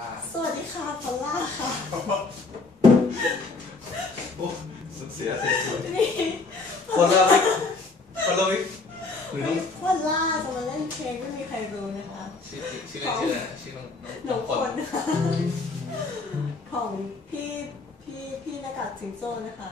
ค่ะสวัสดีค่ะพอลล่าค่ะ โอ้สุดเสียเสียสุดนี่คนละวิกคนละวิกหรือน้องพอลล่าจะมาเล่นเพลงไม่มีใครรู้นะคะชื่อชื่อเล่นชื่ออะไรนะชื่อน้องหนูคนนะคะของพี่พี่พี่หน้ากากจิงโจ้นะคะ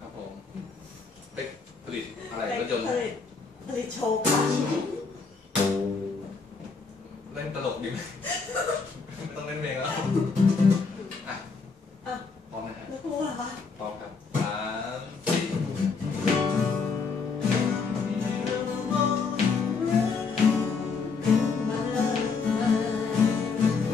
ครับผมไปผลิตอะไรเป็นรถยนต์ผลิตผลิตโชว์ค่ะเล่นตลกดีไหม 你不等你妹啊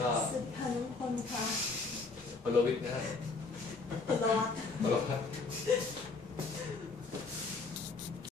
ก็สุดพานุพลค่ะพลวิทย์นะฮะพลวัตพลวัต